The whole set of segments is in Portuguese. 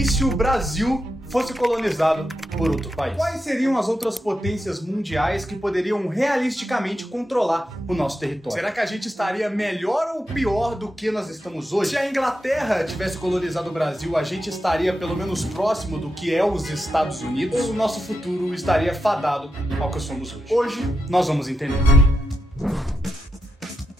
E se o Brasil fosse colonizado por outro país? Quais seriam as outras potências mundiais que poderiam realisticamente controlar o nosso território? Será que a gente estaria melhor ou pior do que nós estamos hoje? Se a Inglaterra tivesse colonizado o Brasil, a gente estaria pelo menos próximo do que é os Estados Unidos? Ou o nosso futuro estaria fadado ao que somos hoje? Hoje nós vamos entender.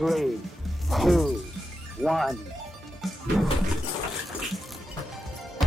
Three, two, one.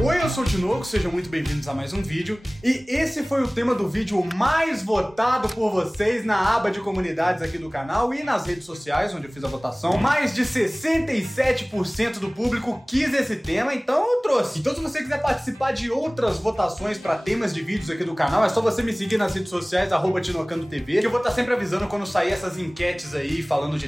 Oi, eu sou o Tinoco, sejam muito bem-vindos a mais um vídeo. E esse foi o tema do vídeo mais votado por vocês na aba de comunidades aqui do canal e nas redes sociais, onde eu fiz a votação. Mais de 67% do público quis esse tema, então eu trouxe. Então se você quiser participar de outras votações para temas de vídeos aqui do canal, é só você me seguir nas redes sociais, TinocandoTV, que eu vou estar sempre avisando quando sair essas enquetes aí, falando de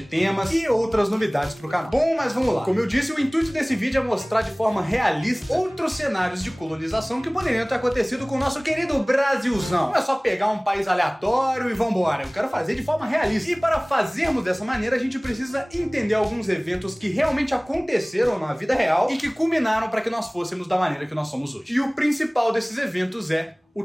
temas e outras novidades pro canal. Bom, mas vamos lá. Como eu disse, o intuito desse vídeo é mostrar de forma realista outros cenários de colonização que poderiam ter acontecido com o nosso querido Brasilzão. Não é só pegar um país aleatório e vambora. Eu quero fazer de forma realista. E para fazermos dessa maneira, a gente precisa entender alguns eventos que realmente aconteceram na vida real e que culminaram para que nós fôssemos da maneira que nós somos hoje. E o principal desses eventos é o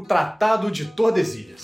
Tratado de Tordesilhas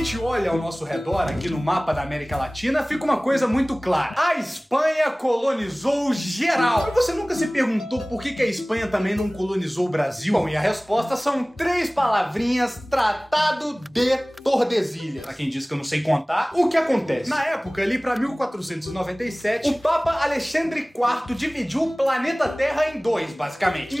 gente olha ao nosso redor, aqui no mapa da América Latina, fica uma coisa muito clara. A Espanha colonizou geral. E você nunca se perguntou por que, a Espanha também não colonizou o Brasil? Bom, e a resposta são três palavrinhas: Tratado de Tordesilhas. Pra quem diz que eu não sei contar, o que acontece? Na época, ali pra 1497, o Papa Alexandre IV dividiu o planeta Terra em dois, basicamente,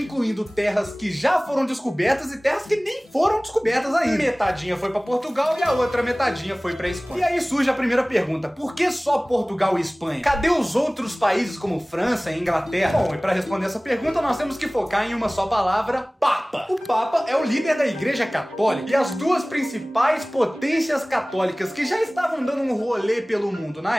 incluindo terras que já foram descobertas e terras que nem foram descobertas ainda. Metadinha foi para Portugal e a outra outra metadinha foi pra Espanha. E aí surge a primeira pergunta: por que só Portugal e Espanha? Cadê os outros países como França e Inglaterra? Bom, e para responder essa pergunta, nós temos que focar em uma só palavra: Papa. O Papa é o líder da Igreja Católica e as duas principais potências católicas que já estavam dando um rolê pelo mundo na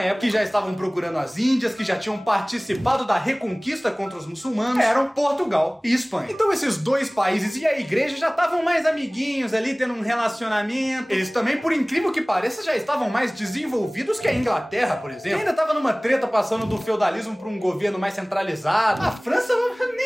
época, que já estavam procurando as Índias, que já tinham participado da reconquista contra os muçulmanos, eram Portugal e Espanha. Então esses dois países e a igreja já estavam mais amiguinhos ali, tendo um relacionamento. Eles também, por incrível que pareça, já estavam mais desenvolvidos que a Inglaterra, por exemplo. ainda estava numa treta passando do feudalismo para um governo mais centralizado. A França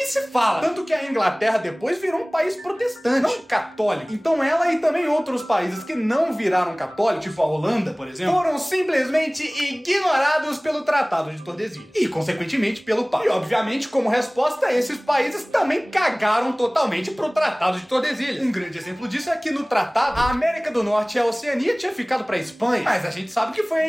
nem se fala. Tanto que a Inglaterra depois virou um país protestante, não católico. Então ela e também outros países que não viraram católicos, tipo a Holanda, por exemplo, foram simplesmente ignorados pelo Tratado de Tordesilhas. E, consequentemente, pelo Papa. E, obviamente, como resposta, esses países também cagaram totalmente pro Tratado de Tordesilhas. Um grande exemplo disso é que no tratado, a América do Norte e a Oceania tinha ficado pra Espanha, mas a gente sabe que foi a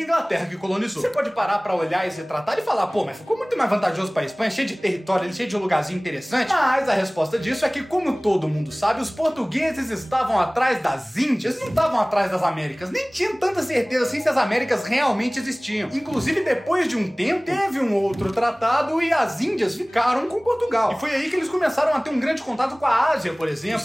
Inglaterra que colonizou. Você pode parar pra olhar esse tratado e falar, pô, mas ficou muito mais vantajoso pra Espanha, cheio de território, cheio de lugarzinho interessante. Mas a resposta disso é que, como todo mundo sabe, os portugueses estavam atrás das Índias, não estavam atrás das Américas, nem tinham tanta certeza assim se as Américas realmente existiam. Inclusive, depois de um tempo, teve um outro tratado e as Índias ficaram com Portugal. E foi aí que eles começaram a ter um grande contato com a Ásia, por exemplo. No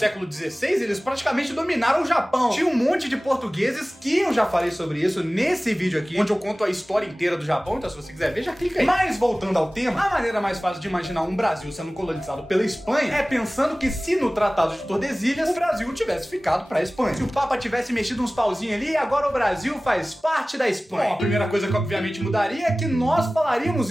século XVI, eles praticamente dominaram o Japão. Tinha um monte de portugueses que eu já falei sobre isso nesse vídeo aqui, onde eu conto a história inteira do Japão, então se você quiser ver, já clica aí. Mas voltando ao tema, a maneira mais fácil de imaginar um Brasil sendo colonizado pela Espanha é pensando que se no Tratado de Tordesilhas o Brasil tivesse ficado pra Espanha. Se o Papa tivesse mexido uns pauzinhos ali, agora o Brasil faz parte da Espanha. Bom, a primeira coisa que obviamente mudaria é que nós falaríamos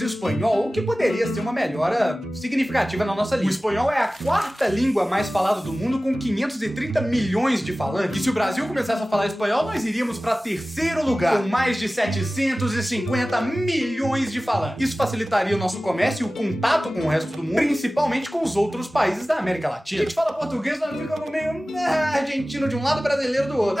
espanhol, o que poderia ser uma melhora significativa na nossa língua. O espanhol é a quarta língua mais falada do mundo, com 530 milhões de falantes. E se o Brasil começasse a falar espanhol, nós iríamos para terceiro lugar, com mais de 750 milhões de falantes. Isso facilitaria o nosso comércio e o contato com o resto do mundo, principalmente com os outros países da América Latina. A gente fala português, nós ficamos meio ah, argentino de um lado, brasileiro do outro.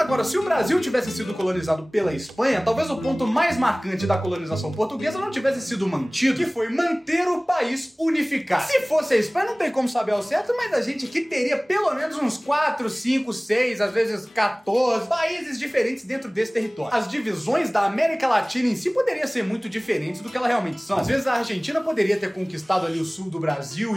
Agora, se o Brasil tivesse sido colonizado pela Espanha, talvez o ponto mais marcante da colonização portuguesa não tivesse sido mantido, que foi manter o país unificado. Se fosse a Espanha, não tem como saber ao certo, mas a gente aqui teria pelo menos uns 4, 5, 6, às vezes 14 países diferentes dentro desse território. As divisões da América Latina em si poderiam ser muito diferentes do que elas realmente são. Às vezes a Argentina poderia ter conquistado ali o sul do Brasil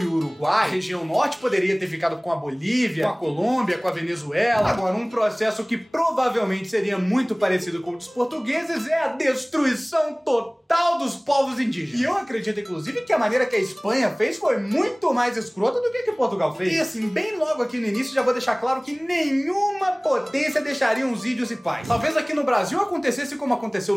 e o Uruguai, a região norte poderia ter ficado com a Bolívia, com a Colômbia, com a Venezuela. Agora, um processo que provavelmente seria muito parecido com o dos portugueses é a destruição total dos povos indígenas. E eu acredito, inclusive, que a maneira que a Espanha fez foi muito mais escrota do que a que Portugal fez. E assim, bem logo aqui no início, já vou deixar claro que nenhuma potência deixaria uns índios e paz. Talvez aqui no Brasil acontecesse como aconteceu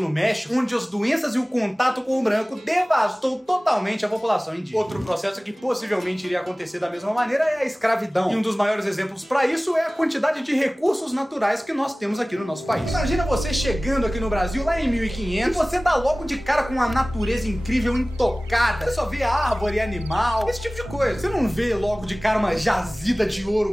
no México, onde as doenças e o contato com o branco devastou totalmente a população indígena. Outro processo que possivelmente iria acontecer da mesma maneira é a escravidão. E um dos maiores exemplos para isso é a quantidade de recursos naturais que nós temos aqui no nosso país. Imagina você chegando aqui no Brasil lá em 1500 e você dá logo de cara com uma natureza incrível intocada. Você só vê árvore, animal, esse tipo de coisa. Você não vê logo de cara uma jazida de ouro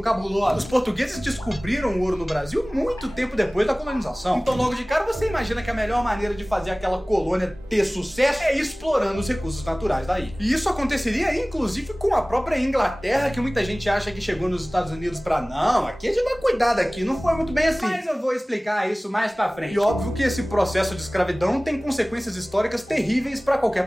cabulosa. Os portugueses descobriram o ouro no Brasil muito tempo depois da colonização. Então logo de cara você imagina que a melhor maneira de fazer aquela colônia ter sucesso é explorando os recursos naturais daí. E isso aconteceria inclusive com a própria Inglaterra, que muita gente acha que chegou nos Estados Unidos para não, aqui a gente vai cuidar daqui, não foi muito bem assim. Mas eu vou explicar isso mais para frente. E óbvio que esse processo de escravidão tem consequências históricas terríveis para qualquer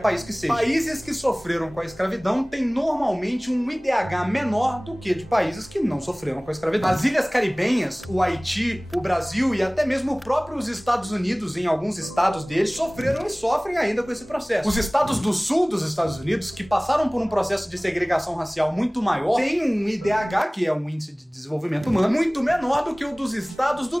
país que seja. Países que sofreram com a escravidão têm normalmente um IDH menor do que de países que não sofreram com a escravidão. As ilhas caribenhas, o Haiti, o Brasil e até mesmo próprios Estados Unidos, em alguns estados deles, sofreram e sofrem ainda com esse processo. Os estados do sul dos Estados Unidos, que passaram por um processo de segregação racial muito maior, têm um IDH, que é um índice de desenvolvimento humano, muito menor do que o dos estados do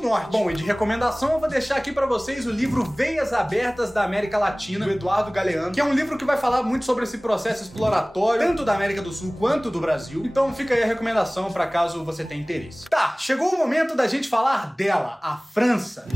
norte. Bom, e de recomendação eu vou deixar aqui para vocês o livro Veias Abertas da América Latina, do Eduardo Galeano, que é um livro que vai falar muito sobre esse processo exploratório, tanto da América do Sul quanto do Brasil. Então fica aí a recomendação para caso você tenha interesse. Tá, chegou o momento da gente falar dela, a França.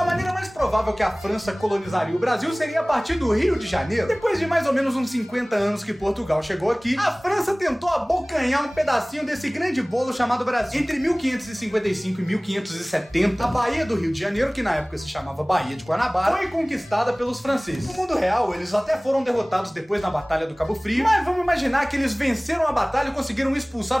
A maneira mais provável que a França colonizaria o Brasil seria a partir do Rio de Janeiro. Depois de mais ou menos uns 50 anos que Portugal chegou aqui, a França tentou abocanhar um pedacinho desse grande bolo chamado Brasil. Entre 1555 e 1570, a Baía do Rio de Janeiro, que na época se chamava Baía de Guanabara, foi conquistada pelos franceses. No mundo real, eles até foram derrotados depois na Batalha do Cabo Frio, mas vamos imaginar que eles venceram a batalha e conseguiram expulsar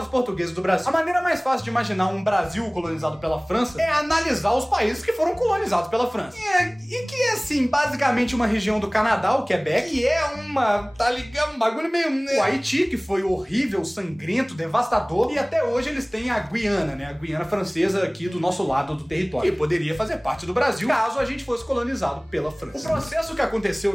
os portugueses do Brasil. A maneira mais fácil de imaginar um Brasil colonizado pela França é analisar os países que foram colonizados pela França. É, e que é, assim, basicamente uma região do Canadá, o Quebec, e é uma, tá ligado, um bagulho meio... Né? O Haiti, que foi horrível, sangrento, devastador, e até hoje eles têm a Guiana, né, a Guiana francesa aqui do nosso lado do território, que poderia fazer parte do Brasil, caso a gente fosse colonizado pela França. O processo que aconteceu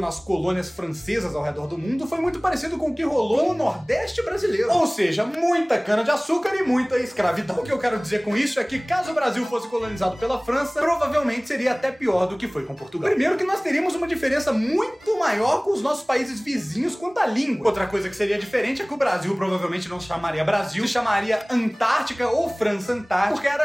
nas colônias francesas ao redor do mundo foi muito parecido com o que rolou no Nordeste brasileiro. Ou seja, muita cana-de-açúcar e muita escravidão. O que eu quero dizer com isso é que caso o Brasil fosse colonizado pela França, provavelmente seria até pior do que foi com Portugal. Primeiro que nós teríamos uma diferença muito maior com os nossos países vizinhos quanto à língua. Outra coisa que seria diferente é que o Brasil provavelmente não se chamaria Brasil, se chamaria Antártica ou França Antártica, porque era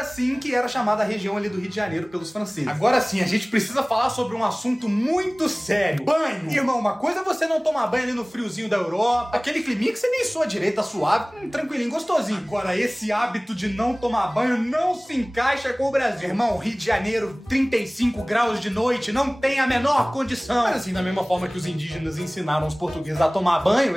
assim que era chamada a região ali do Rio de Janeiro pelos franceses. Agora sim, a gente precisa falar sobre um assunto muito sério. Banho! Irmão, uma coisa é você não tomar banho ali no friozinho da Europa, aquele climinha que você nem sua direita, suave, hum, tranquilinho, gostosinho. Agora, esse hábito de não tomar banho não se encaixa com o Brasil. Irmão, Rio de Janeiro, 35 graus de noite, não tem a menor condição. Mas assim, da mesma forma que os indígenas ensinaram os portugueses a tomar banho,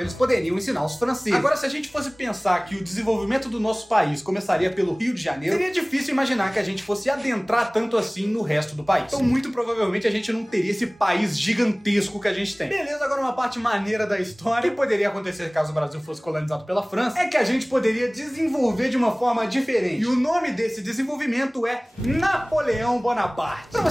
eles poderiam ensinar os franceses. Agora, se a gente fosse pensar que o desenvolvimento do nosso país começaria pelo Rio de Janeiro, seria difícil imaginar que a gente fosse adentrar tanto assim no resto do país. Então, muito provavelmente, a gente não teria esse país gigantesco que a gente tem. Beleza, agora uma parte maneira da história que poderia acontecer caso o Brasil fosse colonizado pela França é que a gente poderia desenvolver de uma forma diferente. E o nome desse desenvolvimento é Napoleão Bonaparte. Pra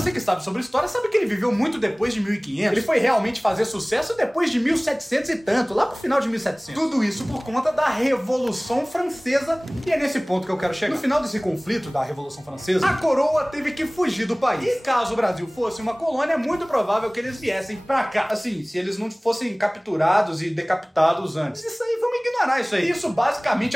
você que sabe sobre história, sabe que ele viveu muito depois de 1500. Ele foi realmente fazer sucesso depois de 1700 e tanto, lá pro final de 1700. Tudo isso por conta da Revolução Francesa, e é nesse ponto que eu quero chegar. No final desse conflito da Revolução Francesa, a coroa teve que fugir do país. E caso o Brasil fosse uma colônia, é muito provável que eles viessem pra cá. Assim, se eles não fossem capturados e decapitados antes. Isso aí, vamos ignorar isso aí. Isso basicamente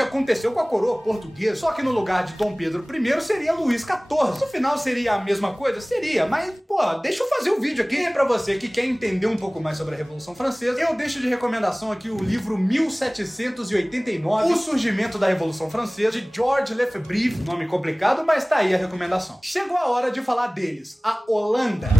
aconteceu com a coroa portuguesa, só que no lugar de Dom Pedro I seria Luís XIV. No final seria a mesma coisa? Seria, mas, pô, deixa eu fazer o um vídeo aqui pra você que quer entender um pouco mais sobre a Revolução Francesa. Eu deixo de recomendação aqui o livro 1789, O Surgimento da Revolução Francesa, de George Lefebvre, nome complicado, mas tá aí a recomendação. Chegou a hora de falar deles, a Holanda.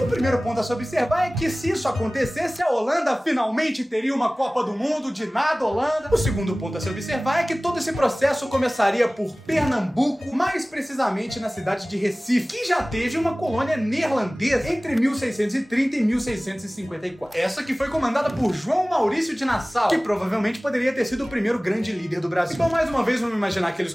O primeiro ponto a se observar é que se isso acontecesse, a Holanda finalmente teria uma Copa do Mundo de nada Holanda. O segundo ponto a se observar é que todo esse processo começaria por Pernambuco, mais precisamente na cidade de Recife, que já teve uma colônia neerlandesa entre 1630 e 1654. Essa que foi comandada por João Maurício de Nassau, que provavelmente poderia ter sido o primeiro grande líder do Brasil. Então, mais uma vez, vamos imaginar que eles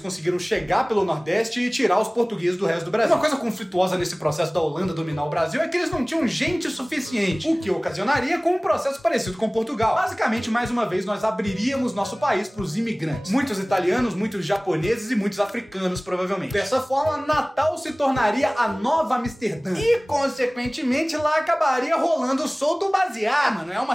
conseguiram chegar pelo Nordeste e tirar os portugueses do resto do Brasil. Uma coisa conflituosa nesse processo da Holanda dominar o Brasil é que eles não tinham gente suficiente, o que ocasionaria com um processo parecido com Portugal. Basicamente, mais uma vez, nós abriríamos nosso país para os imigrantes. Muitos italianos, muitos japoneses e muitos africanos, provavelmente. Dessa forma, Natal se tornaria a nova Amsterdã. E, consequentemente, lá acabaria rolando o solto baseado. Mano, é uma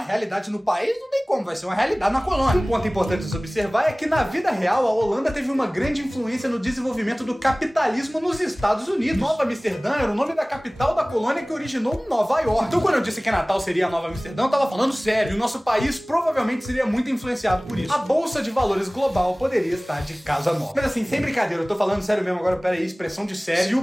realidade no país, não tem como, vai ser uma realidade na colônia. Um ponto importante de se observar é que na vida real, a Holanda teve uma grande influência no desenvolvimento do capitalismo nos Estados Unidos. Nova Amsterdã era o nome da capital da colônia que originou Nova York. Então, quando eu disse que Natal seria a Nova Amsterdã, eu tava falando sério. O nosso país provavelmente seria muito influenciado por isso. A Bolsa de Valores Global poderia estar de casa nova. Mas assim, sem brincadeira, eu tô falando sério mesmo agora, peraí, expressão de sério. Se o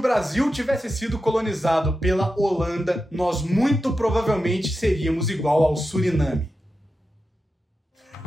Brasil tivesse sido colonizado pela Holanda, nós muito provavelmente seríamos igual ao Suriname.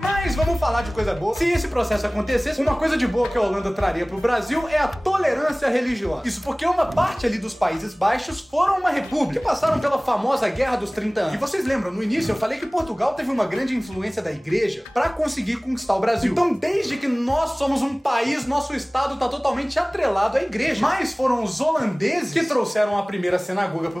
Mas vamos falar de coisa boa. Se esse processo acontecesse, uma coisa de boa que a Holanda traria para o Brasil é a tolerância religiosa. Isso porque uma parte ali dos Países Baixos foram uma república, que passaram pela famosa Guerra dos 30 anos. E vocês lembram, no início eu falei que Portugal teve uma grande influência da igreja para conseguir conquistar o Brasil. Então, desde que nós somos um país, nosso estado está totalmente atrelado à igreja. Mas foram os holandeses que trouxeram a primeira sinagoga para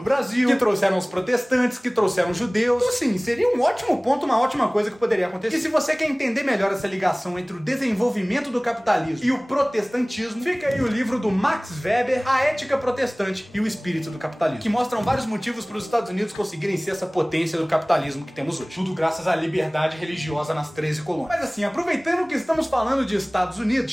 o Brasil, que trouxeram os protestantes, que trouxeram os judeus. Então, sim, seria um ótimo ponto, uma ótima coisa que poderia acontecer. E se você quer entender melhor essa ligação entre o desenvolvimento do capitalismo e o protestantismo, fica aí o livro do Max Weber, A Ética Protestante e o Espírito do Capitalismo, que mostram vários motivos para os Estados Unidos conseguirem ser essa potência do capitalismo que temos hoje. Tudo graças à liberdade religiosa nas 13 colônias. Mas assim, aproveitando que estamos falando de Estados Unidos,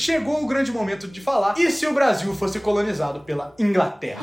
chegou o grande momento de falar e se o Brasil fosse colonizado pela Inglaterra?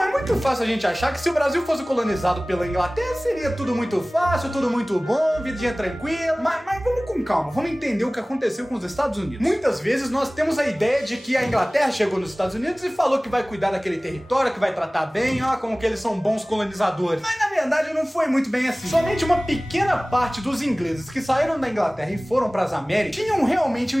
Muito fácil a gente achar que se o Brasil fosse colonizado pela Inglaterra, seria tudo muito fácil, tudo muito bom, vidinha tranquila. Mas, mas vamos com calma, vamos entender o que aconteceu com os Estados Unidos. Muitas vezes nós temos a ideia de que a Inglaterra chegou nos Estados Unidos e falou que vai cuidar daquele território, que vai tratar bem, ó, como que eles são bons colonizadores. Mas na verdade não foi muito bem assim. Somente uma pequena parte dos ingleses que saíram da Inglaterra e foram para as Américas tinham realmente o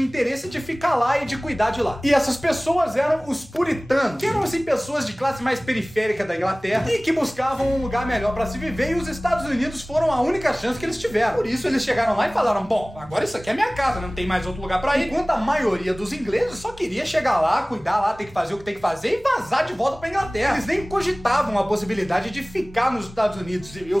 interesse de ficar lá e de cuidar de lá. E essas pessoas eram os puritanos, que eram assim pessoas de classe mais periférica da Inglaterra e que buscavam um lugar melhor para se viver e os Estados Unidos foram a única chance que eles tiveram. Por isso eles chegaram lá e falaram: "Bom, agora isso aqui é minha casa, não tem mais outro lugar para ir". Enquanto a maioria dos ingleses só queria chegar lá, cuidar lá, ter que fazer o que tem que fazer e vazar de volta para Inglaterra. Eles nem cogitavam a possibilidade de ficar nos Estados Unidos. Eu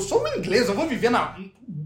sou um inglês, eu vou viver na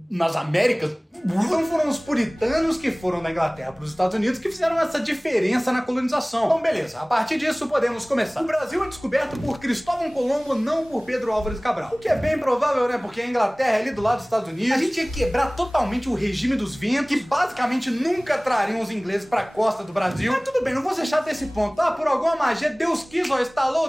nas Américas. Então foram os puritanos que foram da Inglaterra para os Estados Unidos que fizeram essa diferença na colonização. Então, beleza, a partir disso podemos começar. O Brasil é descoberto por Cristóvão Colombo, não por Pedro Álvares Cabral. O que é bem provável, né? Porque a Inglaterra é ali do lado dos Estados Unidos. A gente ia quebrar totalmente o regime dos ventos, que basicamente nunca trariam os ingleses para a costa do Brasil. Mas tudo bem, não vou ser chato esse ponto. Ah, por alguma magia, Deus quis, ó, estalou o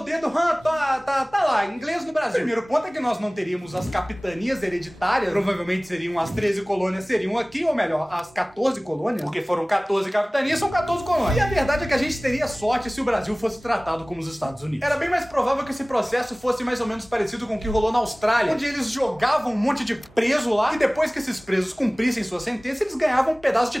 dedo, hã, tá, tá, tá lá, inglês no Brasil. Primeiro ponto é que nós não teríamos as capitanias hereditárias, provavelmente seriam as 13 colônias seriam aqui, ou melhor, as 14 colônias, porque foram 14 capitanias, são 14 colônias. E a verdade é que a gente teria sorte se o Brasil fosse tratado como os Estados Unidos. Era bem mais provável que esse processo fosse mais ou menos parecido com o que rolou na Austrália, onde eles jogavam um monte de preso lá, e depois que esses presos cumprissem sua sentença, eles ganhavam um pedaço de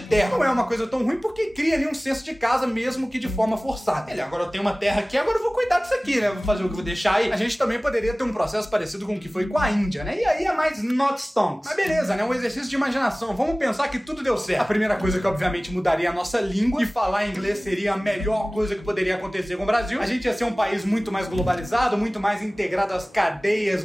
terra. Não é uma coisa tão ruim porque cria ali um senso de casa, mesmo que de forma forçada. Ele, agora eu tenho uma terra aqui, agora eu vou cuidar disso aqui, né? Vou fazer o que vou deixar aí. A gente também poderia ter um processo parecido com o que foi com a Índia, né? E aí é mais not stonks. Mas beleza, né? Um exercício de imaginação. Vamos pensar que tudo deu certo. A primeira coisa que obviamente mudaria a nossa língua e falar inglês seria a melhor coisa que poderia acontecer com o Brasil. A gente ia ser um país muito mais globalizado, muito mais integrado às cadeias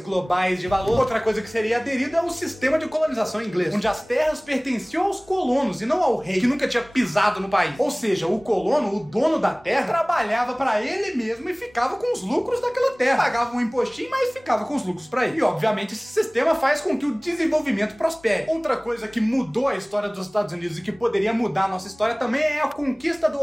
globais de valor. Outra coisa que seria aderida é o sistema de colonização inglês, onde as terras pertenciam aos colonos e não ao rei, que nunca tinha pisado no país. Ou seja, o colono, o dono da terra, trabalhava para ele mesmo e ficava com os lucros daquela terra. Pagava um impostinho, mas ficava com os lucros para ele. E obviamente esse sistema faz com que o desenvolvimento prospere. Outra coisa que mudou a história dos Estados Unidos e que poderia mudar a nossa história também é a conquista do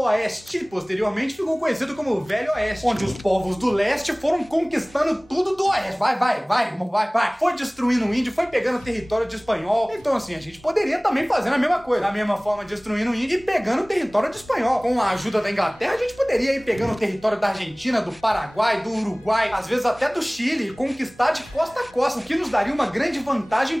Oeste. Posteriormente ficou conhecido como o Velho Oeste, onde os povos do leste foram conquistando tudo do Oeste. Vai, vai, vai, vai, vai. Foi destruindo o índio, foi pegando território de espanhol. Então, assim, a gente poderia também fazer a mesma coisa. Da mesma forma, destruindo o índio e pegando território de espanhol. Com a ajuda da Inglaterra, a gente poderia ir pegando o território da Argentina, do Paraguai, do Uruguai, às vezes até do Chile, e conquistar de costa a costa, o que nos daria uma grande vantagem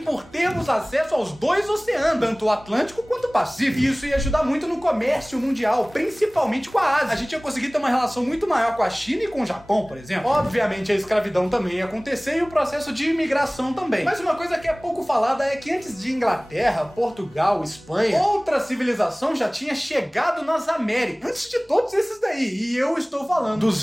por termos acesso aos dois oceanos, tanto o Atlântico quanto o Pacífico. E isso ia ajudar muito no comércio mundial, principalmente com a Ásia. A gente ia conseguir ter uma relação muito maior com a China e com o Japão, por exemplo. Obviamente a escravidão também ia acontecer e o processo de imigração também. Mas uma coisa que é pouco falada é que antes de Inglaterra, Portugal, Espanha, outra civilização já tinha chegado nas Américas. Antes de todos esses daí. E eu estou falando dos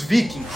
vikings.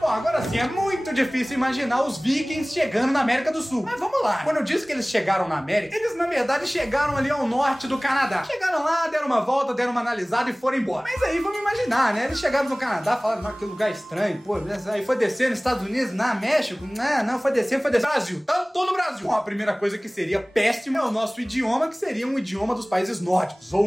Bom, agora sim, é muito difícil imaginar os vikings chegando na América do Sul. Mas vamos lá. Quando eu disse que eles chegaram na América, eles na verdade chegaram ali ao norte do Canadá. Chegaram lá, deram uma volta, deram uma analisada e foram embora. Mas aí vamos imaginar, né? Eles chegaram no Canadá, falaram, não, que lugar estranho, pô, aí foi descer nos Estados Unidos, na México, não, não, foi descer, foi descer. Brasil, tá, tô no Brasil. Bom, a primeira coisa que seria péssimo é o nosso idioma, que seria um idioma dos países nórdicos, ou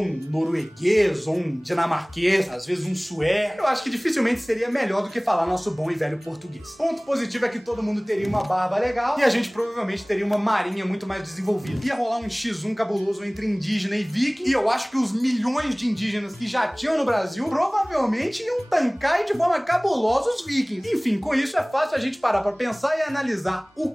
um norueguês, ou um dinamarquês, às vezes um sueco. Eu acho que dificilmente seria melhor do que falar nosso bom e velho português. Ponto positivo é que todo mundo teria uma barba legal e a gente provavelmente teria uma marinha muito mais desenvolvida. Ia rolar um X1 cabuloso entre indígena e viking, e eu acho que os milhões de indígenas que já tinham no Brasil provavelmente iam tancar de forma cabulosa os vikings. Enfim, com isso é fácil a gente parar para pensar e analisar o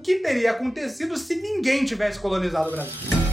que teria acontecido se ninguém tivesse colonizado o Brasil.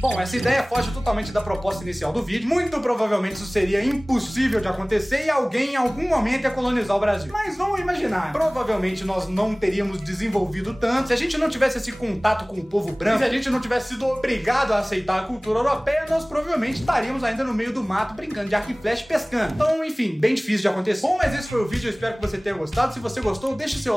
Bom, essa ideia foge totalmente da proposta inicial do vídeo. Muito provavelmente isso seria impossível de acontecer e alguém em algum momento ia colonizar o Brasil. Mas vamos imaginar, provavelmente nós não teríamos desenvolvido tanto se a gente não tivesse esse contato com o povo branco, se a gente não tivesse sido obrigado a aceitar a cultura europeia, nós provavelmente estaríamos ainda no meio do mato brincando de arco e flecha pescando. Então, enfim, bem difícil de acontecer. Bom, mas esse foi o vídeo, eu espero que você tenha gostado. Se você gostou, deixe seu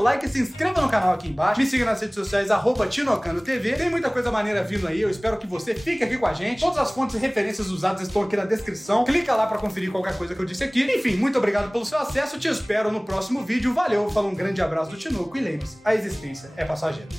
like se inscreva no canal aqui embaixo. Me siga nas redes sociais, arroba TinoCanoTV. Tem muita coisa maneira vindo aí, eu espero que você fique Fique aqui com a gente. Todas as fontes e referências usadas estão aqui na descrição. Clica lá para conferir qualquer coisa que eu disse aqui. Enfim, muito obrigado pelo seu acesso. Te espero no próximo vídeo. Valeu, fala um grande abraço do Tinoco e lembre-se, a existência é passageira.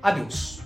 Adeus.